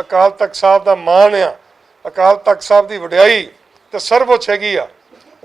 ਅਕਾਲ ਤਖਤ ਸਾਹਿਬ ਦਾ ਮਾਣ ਆ, ਅਕਾਲ ਤਖਤ ਸਾਹਿਬ ਦੀ ਵਡਿਆਈ ਤੇ ਸਰਵਉੱਚ ਹੈਗੀ ਆ।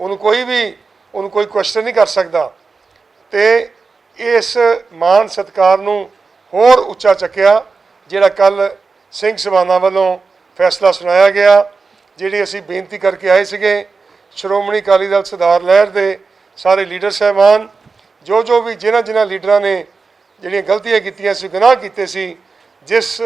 ਉਹਨੂੰ ਕੋਈ ਵੀ, ਉਹਨੂੰ ਕੋਈ ਕੁਐਸਚਨ ਨਹੀਂ ਕਰ ਸਕਦਾ। ਤੇ ਇਸ ਮਾਨ ਸਤਕਾਰ ਨੂੰ ਹੋਰ ਉੱਚਾ ਚੱਕਿਆ, ਜਿਹੜਾ ਕੱਲ ਸਿੰਘ ਸਭਾਨਾ ਵੱਲੋਂ ਫੈਸਲਾ ਸੁਣਾਇਆ ਗਿਆ, ਜਿਹੜੀ ਅਸੀਂ ਬੇਨਤੀ ਕਰਕੇ ਆਏ ਸੀਗੇ, ਸ਼੍ਰੋਮਣੀ ਅਕਾਲੀ ਦਲ ਸਰਦਾਰ ਲਹਿਰ ਦੇ ਸਾਰੇ ਲੀਡਰ ਸਹਿਬਾਨ, ਜੋ ਜੋ ਵੀ ਜਿਨ੍ਹਾਂ ਜਿਨ੍ਹਾਂ ਲੀਡਰਾਂ ਨੇ ਜਿਹੜੀਆਂ ਗਲਤੀਆਂ ਕੀਤੀਆਂ ਸੀ, ਗੁਨਾਹ ਕੀਤੇ ਸੀ, ਜਿਸ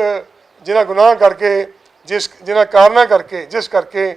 ਜਿਨ੍ਹਾਂ ਗੁਨਾਹ ਕਰਕੇ, ਜਿਸ, ਜਿਨ੍ਹਾਂ ਕਾਰਨਾਂ ਕਰਕੇ, ਜਿਸ ਕਰਕੇ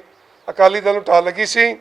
ਅਕਾਲੀ ਦਲ ਨੂੰ ਢਾਲ ਲੱਗੀ ਸੀ,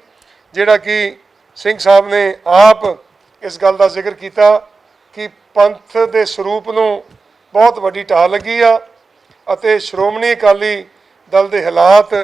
ਜਿਹੜਾ ਕਿ ਸਿੰਘ ਸਾਹਿਬ ਨੇ ਆਪ ਇਸ ਗੱਲ ਦਾ ਜ਼ਿਕਰ ਕੀਤਾ ਕਿ ਪੰਥ ਦੇ ਸਰੂਪ ਨੂੰ ਬਹੁਤ ਵੱਡੀ ਢਾਲ ਲੱਗੀ ਆ ਅਤੇ ਸ਼੍ਰੋਮਣੀ ਅਕਾਲੀ ਦਲ ਦੇ ਹਾਲਾਤ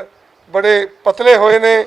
ਬੜੇ ਪਤਲੇ ਹੋਏ ਨੇ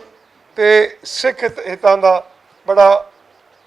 ਤੇ ਸਿੱਖ ਹਿੱਤਾਂ ਦਾ ਬੜਾ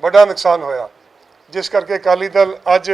ਵੱਡਾ ਨੁਕਸਾਨ ਹੋਇਆ। ਜਿਸ ਕਰਕੇ ਅਕਾਲੀ ਦਲ ਅੱਜ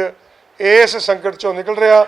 ਇਸ ਸੰਕਟ ਚੋਂ ਨਿਕਲ ਰਿਹਾ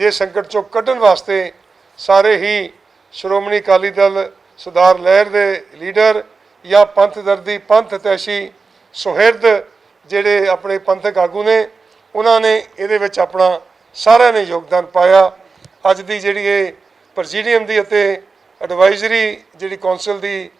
ਜੇ ਸੰਕਟ ਚੋਂ ਕੱਢਣ ਵਾਸਤੇ ਸਾਰੇ ਹੀ ਸ਼੍ਰੋਮਣੀ ਅਕਾਲੀ ਦਲ, ਸੁਧਾਰ ਲਹਿਰ ਦੇ ਲੀਡਰ ਜਾਂ ਪੰਥ ਦਰਦੀ, ਪੰਥ ਤੈਸ਼ੀ ਸੁਹਿਰਦ ਜਿਹੜੇ ਆਪਣੇ ਪੰਥਕ ਆਗੂ ਨੇ, ਉਹਨਾਂ ਨੇ ਇਹਦੇ ਵਿੱਚ ਆਪਣਾ ਸਾਰਿਆਂ ਨੇ ਯੋਗਦਾਨ ਪਾਇਆ। ਅੱਜ ਦੀ ਜਿਹੜੀ ਇਹ ਪ੍ਰੈਜ਼ੀਡੀਅਮ ਦੀ ਅਤੇ ਐਡਵਾਈਜ਼ਰੀ ਜਿਹੜੀ ਕੌਂਸਲ ਦੀ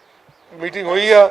ਮੀਟਿੰਗ ਹੋਈ ਆ,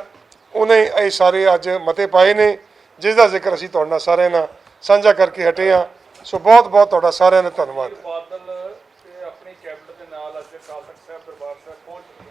ਉਹਨੇ ਇਹ ਸਾਰੇ ਅੱਜ ਮਤੇ ਪਾਏ ਨੇ, ਜਿਸ ਦਾ ਜ਼ਿਕਰ ਅਸੀਂ ਤੁਹਾਡੇ ਨਾਲ ਸਾਰਿਆਂ ਨਾਲ ਸਾਂਝਾ ਕਰਕੇ ਹਟੇ ਆ ਸੋ ਬਹੁਤ ਬਹੁਤ ਤੁਹਾਡਾ ਸਾਰਿਆਂ ਦਾ ਧੰਨਵਾਦ। ਬਾਦਲ ਤੇ ਆਪਣੀ ਕੈਬਨਿਟ ਦੇ ਨਾਲ ਅੱਜ ਅਕਾਲ ਤਖਤ ਸਾਹਿਬ ਦਰਬਾਰ ਸਾਹਿਬ ਪਹੁੰਚ ਚੁੱਕੇ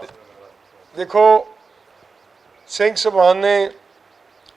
ਨੇ। ਦੇਖੋ ਸਿੰਘ ਸਭਾਨ ਨੇ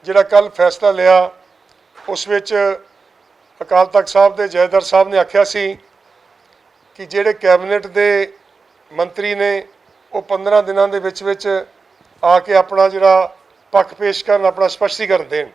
ਜਿਹੜਾ ਕੱਲ ਫੈਸਲਾ ਲਿਆ ਉਸ ਵਿੱਚ ਅਕਾਲ ਤਖਤ ਸਾਹਿਬ ਦੇ ਜੈਦਰ ਸਾਹਿਬ ਨੇ ਆਖਿਆ ਸੀ ਕਿ ਜਿਹੜੇ ਕੈਬਨਿਟ ਦੇ ਮੰਤਰੀ ਨੇ ਉਹ 15 ਦਿਨਾਂ ਦੇ ਵਿੱਚ ਵਿੱਚ ਆ ਕੇ ਆਪਣਾ ਜਿਹੜਾ ਪੱਖ ਪੇਸ਼ ਕਰਨ, ਆਪਣਾ ਸਪਸ਼ਟੀਕਰਨ ਦੇਣ।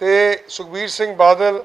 ਤੇ ਸੁਖਬੀਰ ਸਿੰਘ ਬਾਦਲ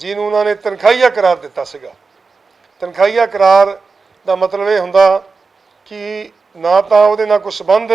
ਜੀ ਨੂੰ ਉਹਨਾਂ ਨੇ ਤਨਖਾਹੀਆ ਕਰਾਰ ਦਿੱਤਾ ਸੀਗਾ। ਤਨਖਾਹੀਆ ਕਰਾਰ ਦਾ ਮਤਲਬ ਇਹ ਹੁੰਦਾ ਕਿ ਨਾ ਤਾਂ ਉਹਦੇ ਨਾਲ ਕੋਈ ਸਬੰਧ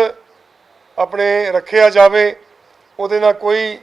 ਆਪਣੇ ਰੱਖਿਆ ਜਾਵੇ, ਉਹਦੇ ਨਾਲ ਕੋਈ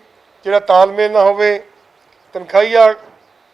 ਜਿਹੜਾ ਤਾਲਮੇਲ ਨਾ ਹੋਵੇ। ਤਨਖਾਹੀਆ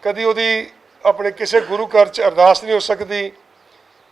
ਕਦੀ ਉਹਦੀ ਆਪਣੇ ਕਿਸੇ ਗੁਰੂ ਘਰ 'ਚ ਅਰਦਾਸ ਨਹੀਂ ਹੋ ਸਕਦੀ,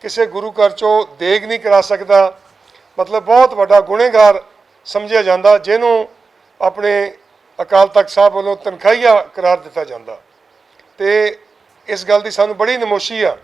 ਕਿਸੇ ਗੁਰੂ ਘਰ 'ਚੋਂ ਦੇਗ ਨਹੀਂ ਕਰਾ ਸਕਦਾ। ਮਤਲਬ ਬਹੁਤ ਵੱਡਾ ਗੁਨੇਗਾਰ ਸਮਝਿਆ ਜਾਂਦਾ, ਜਿਹਨੂੰ ਆਪਣੇ ਅਕਾਲ ਤਖਤ ਸਾਹਿਬ ਵੱਲੋਂ ਤਨਖਾਹੀਆ ਕਰਾਰ ਦਿੱਤਾ ਜਾਂਦਾ। ਤੇ ਇਸ ਗੱਲ ਦੀ ਸਾਨੂੰ ਬੜੀ ਨਮੋਸ਼ੀ ਆ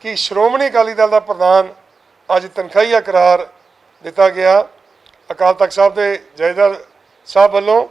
ਕਿ ਸ਼੍ਰੋਮਣੀ ਅਕਾਲੀ ਦਲ ਦਾ ਪ੍ਰਧਾਨ ਅੱਜ ਤਨਖਾਹੀਆ ਕਰਾਰ ਦਿੱਤਾ ਗਿਆ ਅਕਾਲ ਤਖਤ ਸਾਹਿਬ ਦੇ ਜੈਦਰ ਸਾਹਿਬ ਵੱਲੋਂ।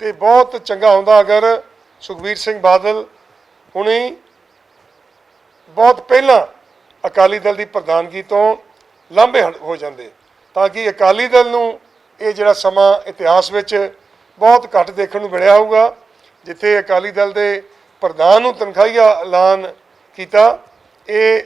ਤੇ ਬਹੁਤ ਚੰਗਾ ਹੁੰਦਾ ਅਗਰ ਸੁਖਬੀਰ ਸਿੰਘ ਬਾਦਲ ਹੁਣੀ ਬਹੁਤ ਪਹਿਲਾਂ ਅਕਾਲੀ ਦਲ ਦੀ ਪ੍ਰਧਾਨਗੀ ਤੋਂ ਲਾਂਭੇ ਹਟ- ਹੋ ਜਾਂਦੇ, ਤਾਂ ਕਿ ਅਕਾਲੀ ਦਲ ਨੂੰ ਇਹ ਜਿਹੜਾ ਸਮਾਂ ਇਤਿਹਾਸ ਵਿੱਚ ਬਹੁਤ ਘੱਟ ਦੇਖਣ ਨੂੰ ਮਿਲਿਆ ਹੋਊਗਾ, ਜਿੱਥੇ ਅਕਾਲੀ ਦਲ ਦੇ ਪ੍ਰਧਾਨ ਨੂੰ ਤਨਖਾਹੀਆ ਐਲਾਨ ਕੀਤਾ, ਇਹ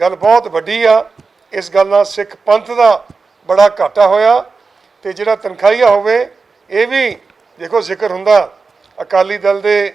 ਗੱਲ ਬਹੁਤ ਵੱਡੀ ਆ। ਇਸ ਗੱਲ ਨਾਲ ਸਿੱਖ ਪੰਥ ਦਾ ਬੜਾ ਘਾਟਾ ਹੋਇਆ ਤੇ ਜਿਹੜਾ ਤਨਖਾਹੀਆ ਹੋਵੇ, ਇਹ ਵੀ ਦੇਖੋ ਜ਼ਿਕਰ ਹੁੰਦਾ ਅਕਾਲੀ ਦਲ ਦੇ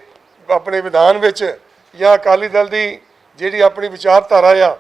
ਆਪਣੇ ਵਿਧਾਨ ਵਿੱਚ ਜਾਂ ਅਕਾਲੀ ਦਲ ਦੀ ਜਿਹੜੀ ਆਪਣੀ ਵਿਚਾਰਧਾਰਾ ਆ।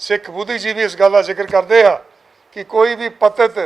ਸਿੱਖ ਬੁੱਧੀਜੀਵੀ ਇਸ ਗੱਲ ਦਾ ਜ਼ਿਕਰ ਕਰਦੇ ਆ ਕਿ ਕੋਈ ਵੀ ਪਤਿਤ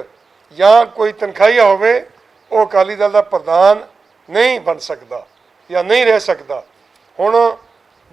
ਜਾਂ ਕੋਈ ਤਨਖਾਹੀਆ ਹੋਵੇ, ਉਹ ਅਕਾਲੀ ਦਲ ਦਾ ਪ੍ਰਧਾਨ ਨਹੀਂ ਬਣ ਸਕਦਾ ਜਾਂ ਨਹੀਂ ਰਹਿ ਸਕਦਾ। ਹੁਣ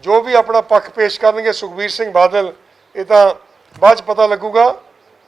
ਜੋ ਵੀ ਆਪਣਾ ਪੱਖ ਪੇਸ਼ ਕਰਨਗੇ ਸੁਖਬੀਰ ਸਿੰਘ ਬਾਦਲ, ਇਹ ਤਾਂ ਬਾਅਦ ਚ ਪਤਾ ਲੱਗੂਗਾ,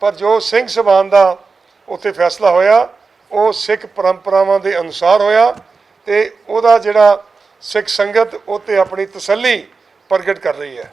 ਪਰ ਜੋ ਸਿੰਘ ਸਭਾਨ ਦਾ ਉੱਥੇ ਫੈਸਲਾ ਹੋਇਆ, ਉਹ ਸਿੱਖ ਪਰੰਪਰਾਵਾਂ ਦੇ ਅਨੁਸਾਰ ਹੋਇਆ ਤੇ ਉਹਦਾ ਜਿਹੜਾ ਸਿੱਖ ਸੰਗਤ, ਉਹ ਤੇ ਆਪਣੀ ਤਸੱਲੀ ਪ੍ਰਗਟ ਕਰ ਰਹੀ ਹੈ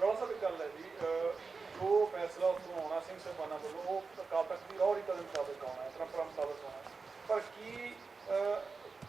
ਰੌਣ ਸਾਹਿਬ ਇੱਕ ਗੱਲ ਹੈ ਜੀ ਅਹ, ਜੋ ਫੈਸਲਾ ਉੱਥੋਂ ਆਉਣਾ ਸਿੰਘ ਸਾਹਿਬਾਨਾਂ ਵੱਲੋਂ ਉਹ ਅਕਾਲ ਤਖਤ ਦੀ ਰੌੜੀ ਕਦਮ ਮੁਤਾਬਕ ਆਉਣਾ ਹੈ ਪਰੰਪਰਾ ਮੁਤਾਬਕ ਆਉਣਾ ਹੈ ਪਰ ਕੀ ਅਹ,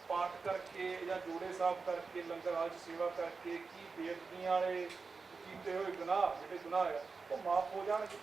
ਪਾਠ ਕਰਕੇ ਜਾਂ ਜੋੜੇ ਸਾਹਿਬ ਕਰਕੇ, ਲੰਗਰ ਹਾਲ 'ਚ ਸੇਵਾ ਕਰਕੇ ਕੀ ਬੇਅਦਬੀਆਂ ਵਾਲੇ ਕੀਤੇ ਹੋਏ ਗੁਨਾਹ, ਜਿਹੜੇ ਗੁਨਾਹ ਆ, ਉਹ ਮਾਫ ਹੋ ਜਾਣਗੇ।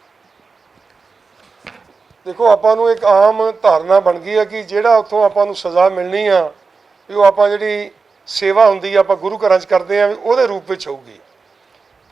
ਦੇਖੋ, ਆਪਾਂ ਨੂੰ ਇੱਕ ਆਮ ਧਾਰਨਾ ਬਣ ਗਈ ਹੈ ਕਿ ਜਿਹੜਾ ਉੱਥੋਂ ਆਪਾਂ ਨੂੰ ਸਜ਼ਾ ਮਿਲਣੀ ਆ, ਵੀ ਉਹ ਆਪਾਂ ਜਿਹੜੀ ਸੇਵਾ ਹੁੰਦੀ ਆ, ਆਪਾਂ ਗੁਰੂ ਘਰਾਂ 'ਚ ਕਰਦੇ ਆ, ਵੀ ਉਹਦੇ ਰੂਪ ਵਿੱਚ ਹੋਊਗੀ।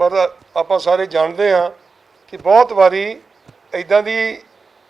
ਪਰ ਆਪਾਂ ਸਾਰੇ ਜਾਣਦੇ ਆ ਕਿ ਬਹੁਤ ਵਾਰੀ ਇਦਾਂ ਦੀ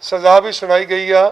ਸਜ਼ਾ ਵੀ ਸੁਣਾਈ ਗਈ ਆ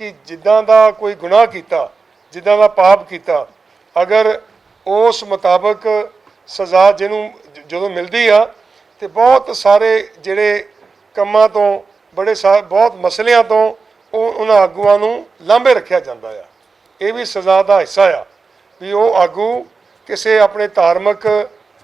ਕਿ ਜਿੱਦਾਂ ਦਾ ਕੋਈ ਗੁਨਾਹ ਕੀਤਾ, ਜਿੱਦਾਂ ਦਾ ਪਾਪ ਕੀਤਾ ਅਗਰ ਉਸ ਮੁਤਾਬਕ ਸਜ਼ਾ ਜਿਹਨੂੰ ਜਦੋਂ ਮਿਲਦੀ ਆ ਤੇ ਬਹੁਤ ਸਾਰੇ ਜਿਹੜੇ ਕੰਮਾਂ ਤੋਂ, ਬੜੇ ਸਾ, ਬਹੁਤ ਮਸਲਿਆਂ ਤੋਂ ਉਹ ਉਹਨਾਂ ਆਗੂਆਂ ਨੂੰ ਲਾਂਭੇ ਰੱਖਿਆ ਜਾਂਦਾ ਆ। ਇਹ ਵੀ ਸਜ਼ਾ ਦਾ ਹਿੱਸਾ ਆ ਵੀ ਉਹ ਆਗੂ ਕਿਸੇ ਆਪਣੇ ਧਾਰਮਿਕ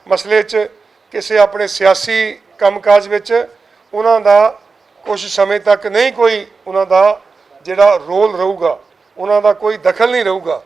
ਮਸਲੇ 'ਚ, ਕਿਸੇ ਆਪਣੇ ਸਿਆਸੀ ਕੰਮਕਾਜ ਵਿੱਚ ਉਹਨਾਂ ਦਾ ਕੁਝ ਸਮੇਂ ਤੱਕ ਨਹੀਂ ਕੋਈ ਉਹਨਾਂ ਦਾ ਜਿਹੜਾ ਰੋਲ ਰਹੂਗਾ, ਉਹਨਾਂ ਦਾ ਕੋਈ ਦਖਲ ਨਹੀਂ ਰਹੂਗਾ।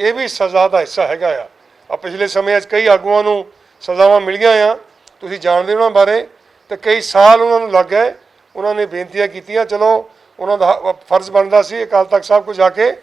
ਇਹ ਵੀ ਸਜ਼ਾ ਦਾ ਹਿੱਸਾ ਹੈਗਾ ਆ। ਆ ਪਿਛਲੇ ਸਮੇਂ 'ਚ ਕਈ ਆਗੂਆਂ ਨੂੰ ਸਜ਼ਾਵਾਂ ਮਿਲੀਆਂ ਆ। ਤੁਸੀਂ ਜਾਣਦੇ ਹੋ ਉਹਨਾਂ ਬਾਰੇ। ਤੇ ਕਈ ਸਾਲ ਉਹਨਾਂ ਨੂੰ ਲੱਗ ਗਏ। ਉਹਨਾਂ ਨੇ ਬੇਨਤੀਆਂ ਕੀਤੀਆਂ, ਚਲੋ ਉਹਨਾਂ ਦਾ ਹ- ਫਰਜ਼ ਬਣਦਾ ਸੀ ਅਕਾਲ ਤਖਤ ਸਾਹਿਬ ਕੋਲ ਜਾ ਕੇ।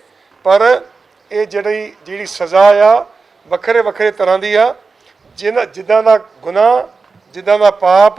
ਪਰ ਇਹ ਜਿਹੜੀ ਜਿਹੜੀ ਸਜ਼ਾ ਆ, ਵੱਖਰੇ ਵੱਖਰੇ ਤਰ੍ਹਾਂ ਦੀ ਆ। ਜਿਨ੍ਹਾਂ, ਜਿੱਦਾਂ ਦਾ ਗੁਨਾਹ, ਜਿੱਦਾਂ ਦਾ ਪਾਪ,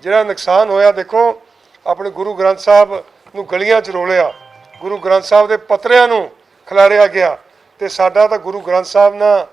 ਜਿਹੜਾ ਨੁਕਸਾਨ ਹੋਇਆ, ਦੇਖੋ, ਆਪਣੇ ਗੁਰੂ ਗ੍ਰੰਥ ਸਾਹਿਬ ਨੂੰ ਗਲੀਆਂ 'ਚ ਰੋਲਿਆ। ਗੁਰੂ ਗ੍ਰੰਥ ਸਾਹਿਬ ਦੇ ਪਤਰਿਆਂ ਨੂੰ ਖਿਲਾਰਿਆ ਗਿਆ। ਤੇ ਸਾਡਾ ਤਾਂ ਗੁਰੂ ਗ੍ਰੰਥ ਸਾਹਿਬ ਨਾਲ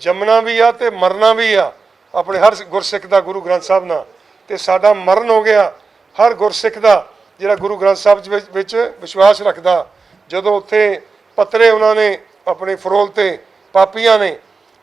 ਜੰਮਣਾ ਵੀ ਆ ਤੇ ਮਰਨਾ ਵੀ ਆ। ਆਪਣੇ ਹਰ ਗੁਰਸਿੱਖ ਦਾ ਗੁਰੂ ਗ੍ਰੰਥ ਸਾਹਿਬ ਨਾਲ। ਤੇ ਸਾਡਾ ਮਰਨ ਹੋ ਗਿਆ, ਹਰ ਗੁਰਸਿੱਖ ਦਾ ਜਿਹੜਾ ਗੁਰੂ ਗ੍ਰੰਥ ਸਾਹਿਬ ਵਿੱਚ- ਵਿੱਚ ਵਿਸ਼ਵਾਸ ਰੱਖਦਾ। ਜਦੋਂ ਉੱਥੇ ਪੱਤਰੇ ਉਹਨਾਂ ਨੇ ਆਪਣੇ ਫਰੋਲ ਤੇ ਪਾਪੀਆਂ ਨੇ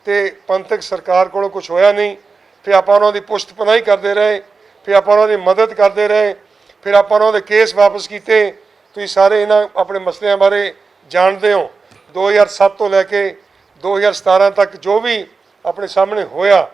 ਤੇ ਪੰਥਕ ਸਰਕਾਰ ਕੋਲੋਂ ਕੁਝ ਹੋਇਆ ਨਹੀਂ, ਫਿਰ ਆਪਾਂ ਉਹਨਾਂ ਦੀ ਪੁਸ਼ਤ ਪਨਾਹੀ ਕਰਦੇ ਰਹੇ, ਫਿਰ ਆਪਾਂ ਉਹਨਾਂ ਦੀ ਮਦਦ ਕਰਦੇ ਰਹੇ, ਫਿਰ ਆਪਾਂ ਉਹਨਾਂ ਦੇ ਕੇਸ ਵਾਪਸ ਕੀਤੇ। ਤੁਸੀਂ ਸਾਰੇ ਇਹਨਾਂ ਆਪਣੇ ਮਸਲਿਆਂ ਬਾਰੇ ਜਾਣਦੇ ਹੋ। 2007 ਤੋਂ ਲੈ ਕੇ 2017 ਤੱਕ ਜੋ ਵੀ ਆਪਣੇ ਸਾਹਮਣੇ ਹੋਇਆ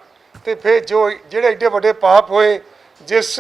ਤੇ ਫਿਰ ਜੋ ਜਿਹੜੇ ਏਡੇ ਵੱਡੇ ਪਾਪ ਹੋਏ, ਜਿਸ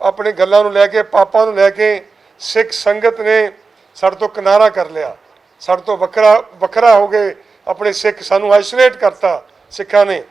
ਆਪਣੇ ਗੱਲਾਂ ਨੂੰ ਲੈ ਕੇ, ਪਾਪਾਂ ਨੂੰ ਲੈ ਕੇ ਸਿੱਖ ਸੰਗਤ ਨੇ ਸਾਡੇ ਤੋਂ ਕਿਨਾਰਾ ਕਰ ਲਿਆ। ਸਾਡੇ ਤੋਂ ਵੱਖਰਾ ਵੱਖਰਾ ਹੋ ਗਏ ਆਪਣੇ ਸਿੱਖ ਸਾਨੂੰ ਆਈਸੋਲੇਟ ਕਰਤਾ ਸਿੱਖਾਂ ਨੇ।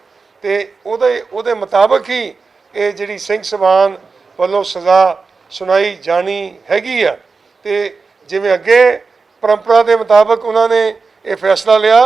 ਤੇ ਉਹਦੇ ਉਹਦੇ ਮੁਤਾਬਕ ਹੀ ਇਹ ਜਿਹੜੀ ਸਿੰਘ ਸਭਾਨ ਵੱਲੋਂ ਸਜ਼ਾ ਸੁਣਾਈ ਜਾਣੀ ਹੈਗੀ ਆ। ਤੇ ਜਿਵੇਂ ਅੱਗੇ ਪਰੰਪਰਾ ਦੇ ਮੁਤਾਬਕ ਉਹਨਾਂ ਨੇ ਇਹ ਫੈਸਲਾ ਲਿਆ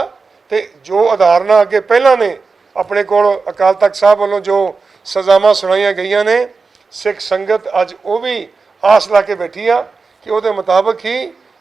ਤੇ ਜੋ ਆਧਾਰਨਾ ਅੱਗੇ ਪਹਿਲਾਂ ਨੇ ਆਪਣੇ ਕੋਲ ਅਕਾਲ ਤਖਤ ਸਾਹਿਬ ਵੱਲੋਂ ਜੋ ਸਜ਼ਾਵਾਂ ਸੁਣਾਈਆਂ ਗਈਆਂ ਨੇ ਸਿੱਖ ਸੰਗਤ ਅੱਜ ਉਹ ਵੀ ਆਸ ਲਾ ਕੇ ਬੈਠੀ ਆ ਕਿ ਉਹਦੇ ਮੁਤਾਬਕ ਹੀ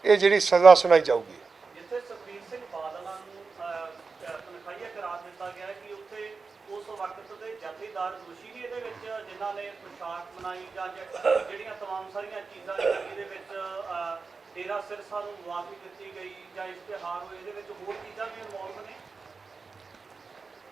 ਇਹ ਜਿਹੜੀ ਸਜ਼ਾ ਸੁਣਾਈ ਜਾਊਗੀ ਜਿੱਥੇ ਸੁਖਬੀਰ ਸਿੰਘ ਬਾਦਲਾਂ ਨੂੰ ਅਹ, ਅਹ, ਤਨਖਾਹੀਆ ਕਰਾਰ ਦਿੱਤਾ ਗਿਆ ਹੈ ਕਿ ਉੱਥੇ ਉਸ ਵਕਤ ਦੇ ਜਥੇਦਾਰ ਦੋਸ਼ੀ ਵੀ ਇਹਦੇ ਵਿੱਚ ਜਿਨ੍ਹਾਂ ਨੇ ਪੁਸ਼ਾਕ ਬਣਾਈ ਜਾਂ ਜ- ਜਿਹੜੀਆਂ तमाम ਸਾਰੀਆਂ ਚੀਜ਼ਾਂ ਨੇ ਇਹਦੇ ਵਿੱਚ ਮੁਆਫੀ ਦਿੱਤੀ ਗਈ ਜਾਂ ਇਸ਼ਤਿਹਾਰ ਹੋਏ, ਇਹਦੇ ਵਿੱਚ ਹੋਰ ਚੀਜ਼ਾਂ ਵੀ ਇਨਵੋਲਵ ਨੇ?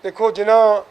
ਦੇਖੋ, ਜਿਨ੍ਹਾਂ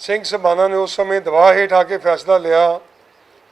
ਸਿੰਘ ਸਭਾਨਾ ਨੇ ਉਸ ਸਮੇਂ ਦਬਾਅ ਹੇਠ ਆ ਕੇ ਫੈਸਲਾ ਲਿਆ,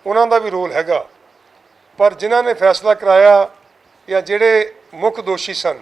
ਉਹਨਾਂ ਦਾ ਵੀ ਰੋਲ ਹੈਗਾ। ਪਰ ਜਿਨ੍ਹਾਂ ਨੇ ਫੈਸਲਾ ਕਰਾਇਆ ਜਾਂ ਜਿਹੜੇ ਮੁੱਖ ਦੋਸ਼ੀ ਸਨ,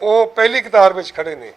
ਉਹ ਪਹਿਲੀ ਕਤਾਰ ਵਿੱਚ ਖੜੇ ਨੇ।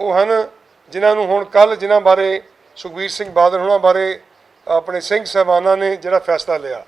ਉਹ ਹਨ ਜਿਨ੍ਹਾਂ ਨੂੰ ਹੁਣ ਕੱਲ ਜਿਨ੍ਹਾਂ ਬਾਰੇ ਸੁਖਬੀਰ ਸਿੰਘ ਬਾਦਲ ਹੋਣਾ ਬਾਰੇ ਆਪਣੇ ਸਿੰਘ ਸਭਾਨਾ ਨੇ ਜਿਹੜਾ ਫੈਸਲਾ ਲਿਆ,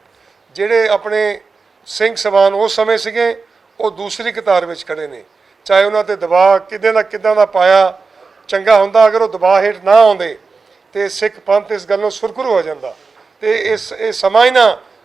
ਜਿਹੜੇ ਆਪਣੇ ਸਿੰਘ ਸਭਾਨ ਉਸ ਸਮੇਂ ਸੀਗੇ, ਉਹ ਦੂਸਰੀ ਕਤਾਰ ਵਿੱਚ ਖੜੇ ਨੇ। ਚਾਹੇ ਉਹਨਾਂ ਤੇ ਦਬਾਅ ਕਿਦਾਂ ਦਾ ਕਿਦਾਂ ਦਾ ਪਾਇਆ ਚੰਗਾ ਹੁੰਦਾ, ਅਗਰ ਉਹ ਦਬਾਅ ਹੇਠ ਨਾ ਆਉਂਦੇ, ਤੇ ਸਿੱਖ ਪੰਥ ਇਸ ਗੱਲ ਨੂੰ ਸੁਰਖਰੂ ਹੋ ਜਾਂਦਾ। ਤੇ ਇਸ ਇਹ ਸਮਾਂ ਹੀ ਨਾ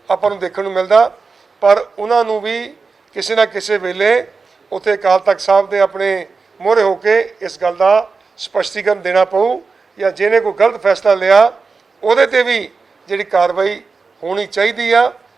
ਆਪਾਂ ਨੂੰ ਦੇਖਣ ਨੂੰ ਮਿਲਦਾ, ਪਰ ਉਹਨਾਂ ਨੂੰ ਵੀ ਕਿਸੇ ਨਾ ਕਿਸੇ ਵੇਲੇ ਉੱਥੇ ਅਕਾਲ ਤਖਤ ਸਾਹਿਬ ਦੇ ਆਪਣੇ ਮੋਹਰੇ ਹੋ ਕੇ ਇਸ ਗੱਲ ਦਾ ਸਪਸ਼ਟੀਕਰਨ ਦੇਣਾ ਪਊ, ਜਾਂ ਜਿਹਨੇ ਕੋਈ ਗਲਤ ਫੈਸਲਾ ਲਿਆ, ਉਹਦੇ ਤੇ ਵੀ ਜਿਹੜੀ ਕਾਰਵਾਈ ਹੋਣੀ ਚਾਹੀਦੀ ਆ।